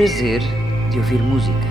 prazer de ouvir música.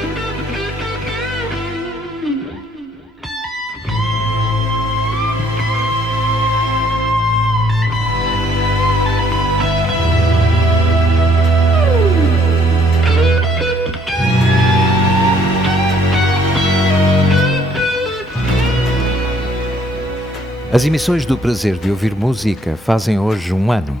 As emissões do prazer de ouvir música fazem hoje um ano.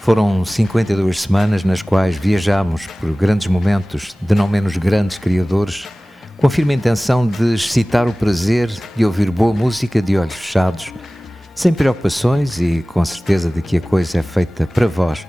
Foram 52 semanas nas quais viajamos por grandes momentos de não menos grandes criadores, com a firme intenção de excitar o prazer de ouvir boa música de olhos fechados, sem preocupações e com certeza de que a coisa é feita para vós,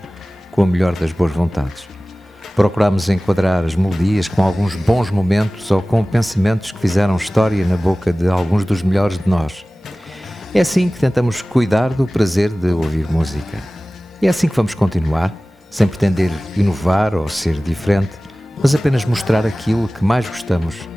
com a melhor das boas vontades. Procuramos enquadrar as melodias com alguns bons momentos ou com pensamentos que fizeram história na boca de alguns dos melhores de nós. É assim que tentamos cuidar do prazer de ouvir música. E é assim que vamos continuar, sem pretender inovar ou ser diferente, mas apenas mostrar aquilo que mais gostamos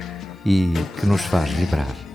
e que nos faz vibrar.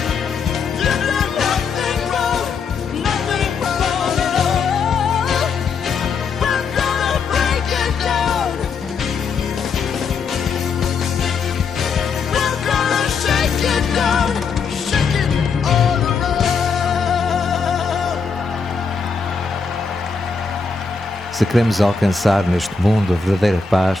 Se queremos alcançar neste mundo a verdadeira paz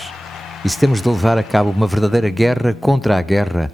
e se temos de levar a cabo uma verdadeira guerra contra a guerra,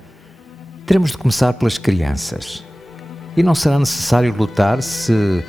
teremos de começar pelas crianças. E não será necessário lutar se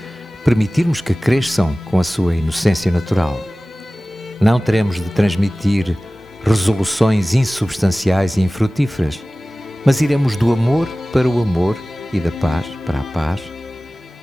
permitirmos que cresçam com a sua inocência natural. Não teremos de transmitir resoluções insubstanciais e infrutíferas, mas iremos do amor para o amor e da paz para a paz,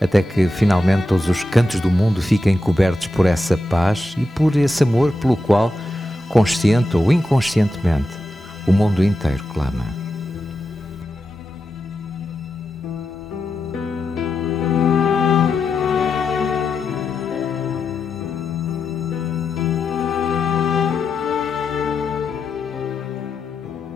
até que finalmente todos os cantos do mundo fiquem cobertos por essa paz e por esse amor pelo qual, consciente ou inconscientemente, o mundo inteiro clama.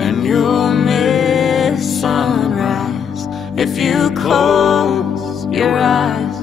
and you'll miss sunrise if you close your eyes,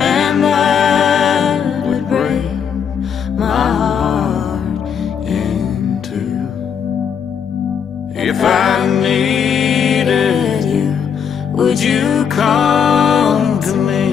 and that would break my heart in two. If I needed you, would you come to me?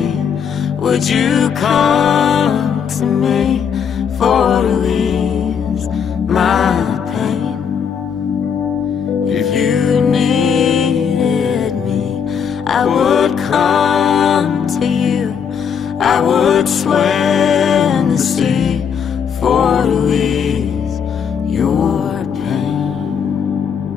Would you come?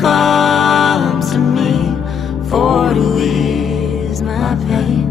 come to me for to ease my pain.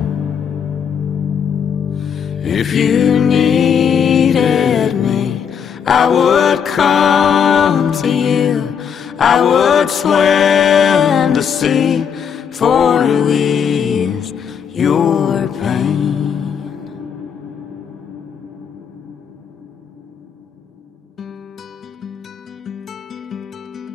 If you needed me, I would come to you. I would swim to sea for to ease your pain.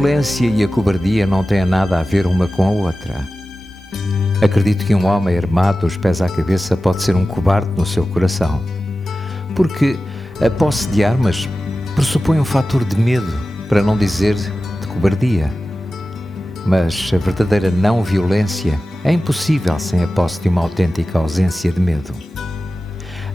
Violência e a cobardia não têm nada a ver uma com a outra. Acredito que um homem armado dos pés à cabeça pode ser um cobarde no seu coração. Porque a posse de armas pressupõe um fator de medo, para não dizer de cobardia. Mas a verdadeira não violência é impossível sem a posse de uma autêntica ausência de medo.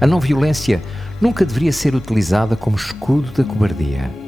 A não violência nunca deveria ser utilizada como escudo da cobardia.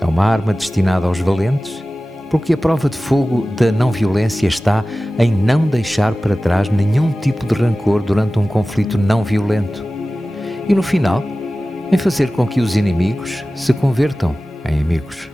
É uma arma destinada aos valentes, porque a prova de fogo da não violência está em não deixar para trás nenhum tipo de rancor durante um conflito não violento. E no final, em fazer com que os inimigos se convertam em amigos.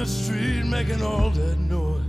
The street making all that noise.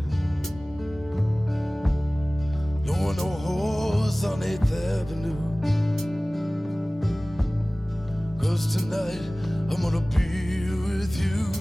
Blowing no horse on 8th Avenue. Cause tonight I'm gonna be with you.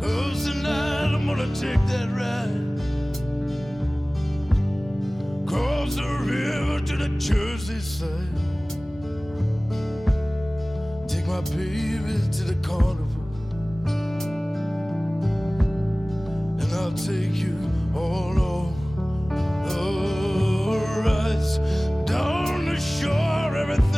Cause tonight I'm gonna take that ride. Cross the river to the Jersey side. Take my baby to the carnival.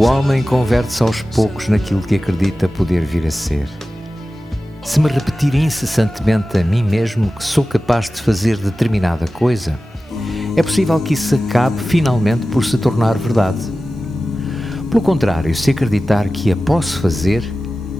O homem converte-se aos poucos naquilo que acredita poder vir a ser. Se me repetir incessantemente a mim mesmo que sou capaz de fazer determinada coisa, é possível que isso acabe finalmente por se tornar verdade. Pelo contrário, se acreditar que a posso fazer,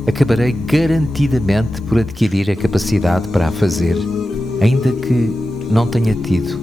acabarei garantidamente por adquirir a capacidade para a fazer, ainda que não tenha tido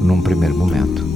num primeiro momento.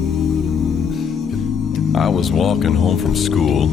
I was walking home from school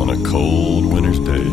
on a cold winter's day.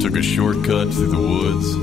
Took a shortcut through the woods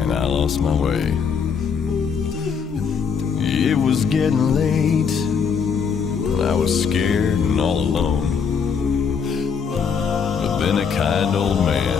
and I lost my way. It was getting late and I was scared and all alone. But then a kind old man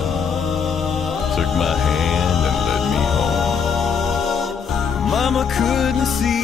took my hand and led me home. Mama couldn't see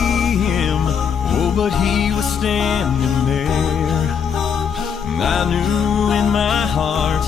but he was standing there. I knew in my heart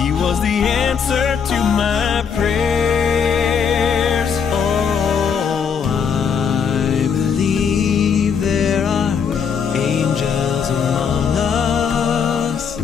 he was the answer to my prayers. Oh, I believe there are angels among us,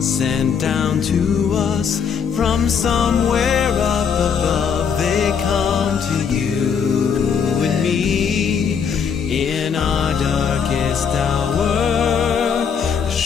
sent down to us from somewhere up above.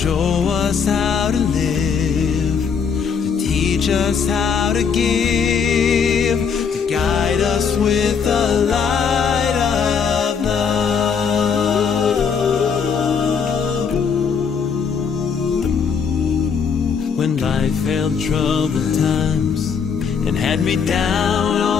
Show us how to live to teach us how to give, to guide us with the light of love. When life held troubled times and had me down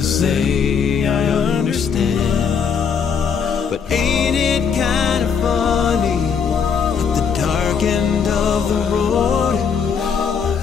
to say I understand. But ain't it kind of funny at the dark end of the road?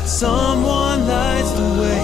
Someone lights the way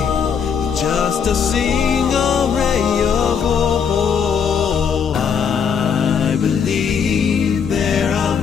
just a single ray of hope. I believe there are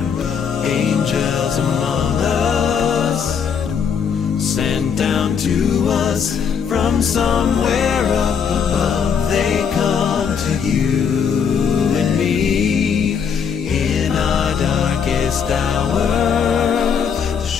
angels among us, sent down to us from somewhere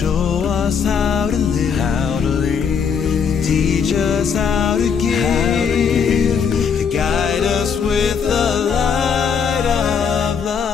show us how to live, how to live, teach us how to give, to guide us with the light of love.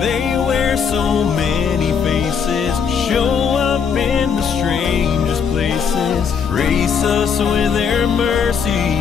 They wear so many faces, show up in the strangest places, grace us with their mercy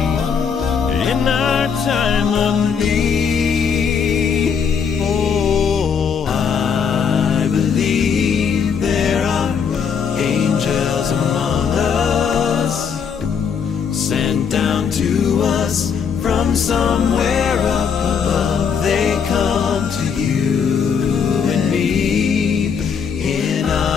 in our time of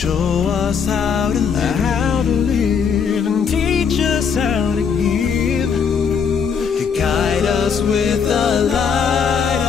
show us how to live, How to live and teach us how to give. to guide us with the light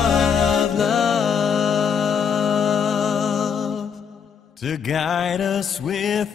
of love. to guide us with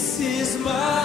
cismar.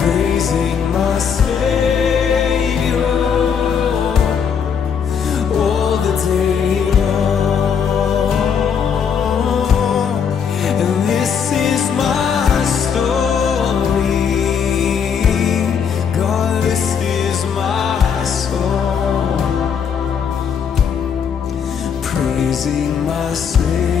mas amassei.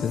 Can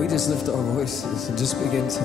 we just lift our voices and just begin to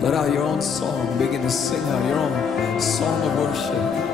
let out your own song, begin to sing out your own song of worship?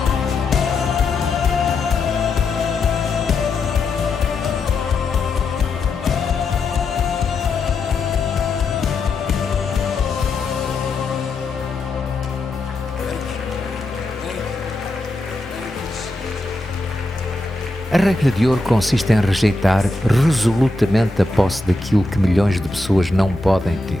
A regra de ouro consiste em rejeitar resolutamente a posse daquilo que milhões de pessoas não podem ter.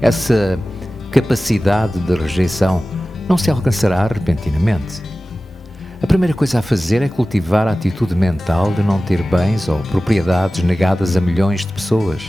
Essa capacidade de rejeição não se alcançará repentinamente. A primeira coisa a fazer é cultivar a atitude mental de não ter bens ou propriedades negadas a milhões de pessoas.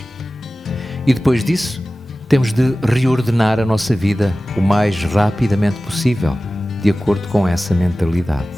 E depois disso, temos de reordenar a nossa vida o mais rapidamente possível, de acordo com essa mentalidade.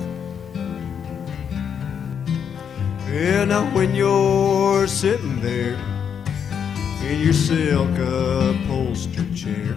Now when you're sitting there in your silk upholstered chair,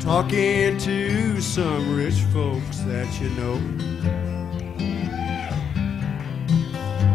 talking to some rich folks that you know.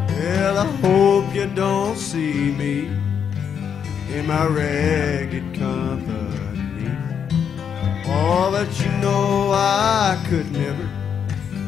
Well, I hope you don't see me in my ragged company. All that you know, I could never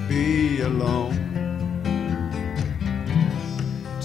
be alone.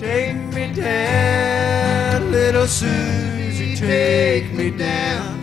Take me down, little Susie, take me down.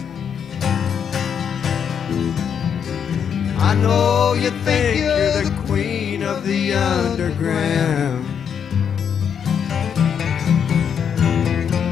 I know you think you're the queen of the underground.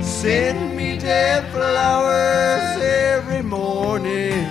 Send me dead flowers every morning.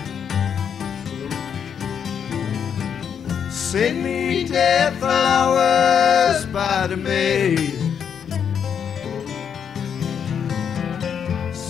Send me dead flowers by the maid.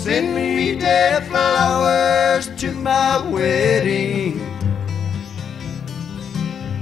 Send me dead flowers to my wedding.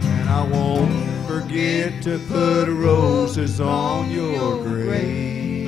And I won't forget to put roses on your grave.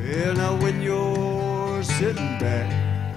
Well, now when you're sitting back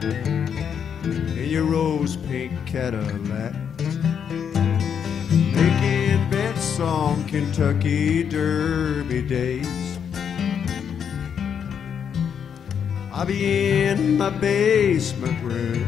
in your rose pink Cadillac, making bets on Kentucky Derby days. I'll be in my basement room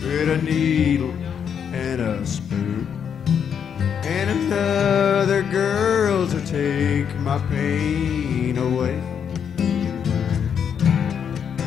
with a needle and a spoon and another girl to take my pain away.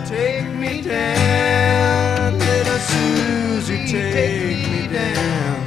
Take me down, little Susie, take me down.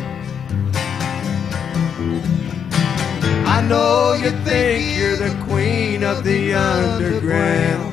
I know you think you're the queen of the underground.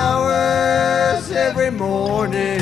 Flowers every morning.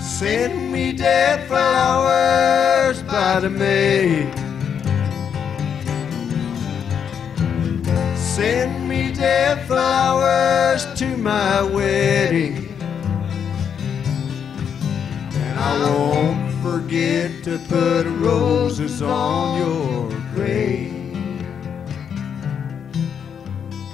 Send me dead flowers by the maid. Send me dead flowers to my wedding. And I won't forget to put roses on your grave.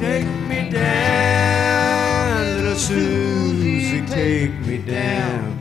Me down, little Susie, take me down.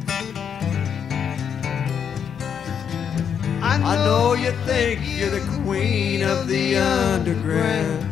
I know you think you're the queen of the underground.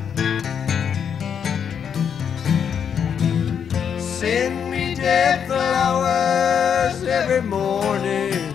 Send me dead flowers every morning.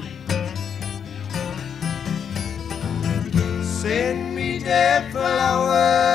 Send me dead flowers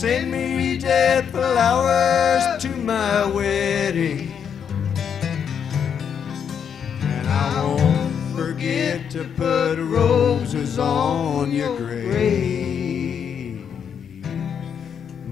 Send me dead flowers to my wedding. And I won't forget to put roses on your grave.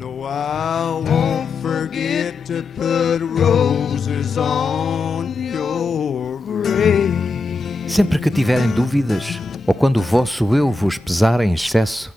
No, I won't forget to put roses on your grave. Sempre que tiverem dúvidas ou quando o vosso eu vos pesar em excesso,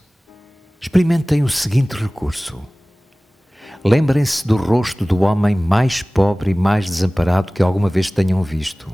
experimentem o seguinte recurso. Lembrem-se do rosto do homem mais pobre e mais desamparado que alguma vez tenham visto.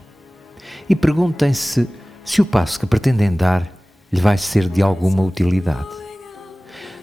E perguntem-se se o passo que pretendem dar lhe vai ser de alguma utilidade.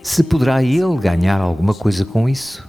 Se poderá ele ganhar alguma coisa com isso?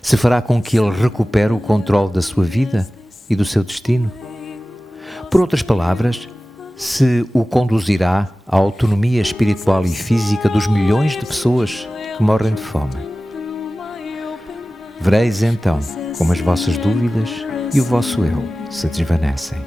Se fará com que ele recupere o controle da sua vida e do seu destino? Por outras palavras, se o conduzirá à autonomia espiritual e física dos milhões de pessoas que morrem de fome. Vereis então como as vossas dúvidas e o vosso eu se desvanecem.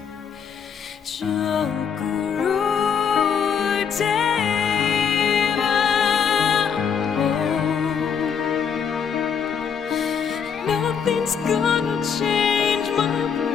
Gonna change my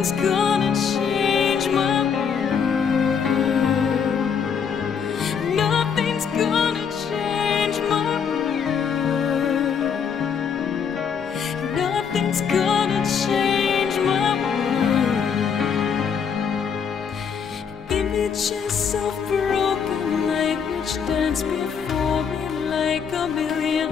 Nothing's gonna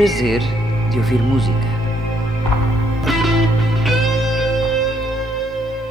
prazer de ouvir música.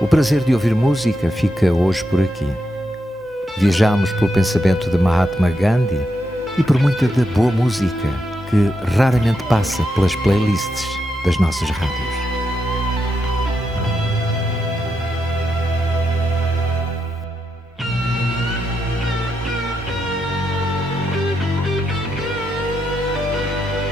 O prazer de ouvir música fica hoje por aqui. Viajamos pelo pensamento de Mahatma Gandhi e por muita da boa música que raramente passa pelas playlists das nossas rádios.